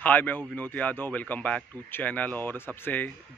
हाय, मैं हूँ Vinod Yadav welcome back to channel और सबसे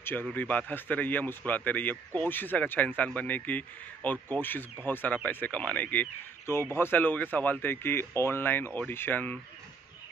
ज़रूरी बात, हँसते रहिए, मुस्कुराते रहिए, कोशिश एक अच्छा इंसान बनने की और कोशिश बहुत सारा पैसे कमाने की। तो बहुत सारे लोगों के सवाल थे कि ऑनलाइन ऑडिशन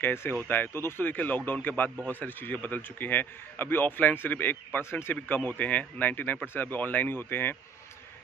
कैसे होता है? तो दोस्तों देखिए लॉकडाउन के बाद बहुत सारी चीज़ें बदल चुकी हैं। अभी ऑफलाइन सिर्फ़ एक परसेंट से भी कम होते हैं नाइन्टी नाइन परसेंट अभी ऑनलाइन ही होते हैं।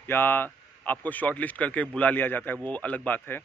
या आपको शॉर्ट लिस्ट करके बुला लिया जाता है, वो अलग बात है।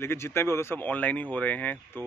लेकिन जितने भी होते सब ऑनलाइन ही हो रहे हैं तो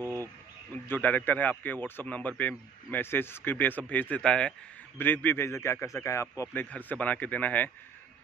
जो डायरेक्टर है, आपके व्हाट्सअप नंबर पे मैसेज स्क्रिप्ट ये सब भेज देता है। ब्रीफ भी भेज दे, क्या कर सका है, आपको अपने घर से बना के देना है।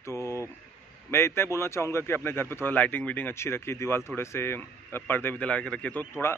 तो मैं इतना बोलना चाहूँगा कि अपने घर पे थोड़ा लाइटिंग वीडिंग अच्छी रखिए दीवार थोड़े से पर्दे विदे लगा के रखिए तो थोड़ा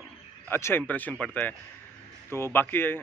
अच्छा इंप्रेशन पड़ता है। तो बाकी है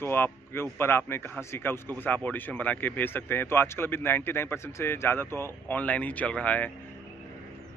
तो आपके ऊपर आपने कहाँ सीखा, उसको बस आप ऑडिशन बना के भेज सकते हैं। तो आजकल अभी 99 परसेंट से ज़्यादा तो ऑनलाइन ही चल रहा है।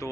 तो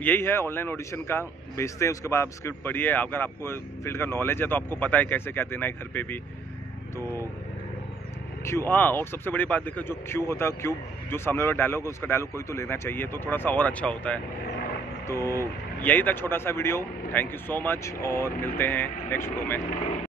यही है ऑनलाइन ऑडिशन का। भेजते हैं, उसके बाद आप स्क्रिप्ट पढ़िए। अगर आपको फ़ील्ड का नॉलेज है तो आपको पता है कैसे क्या देना है घर पे भी। तो क्यू हाँ और सबसे बड़ी बात देखो, जो क्यू होता है क्यू जो सामने वाला डायलॉग है, उसका डायलॉग कोई तो लेना चाहिए तो थोड़ा सा और अच्छा होता है। तो यही था छोटा सा video thank you so much और मिलते हैं नेक्स्ट वीडियो में।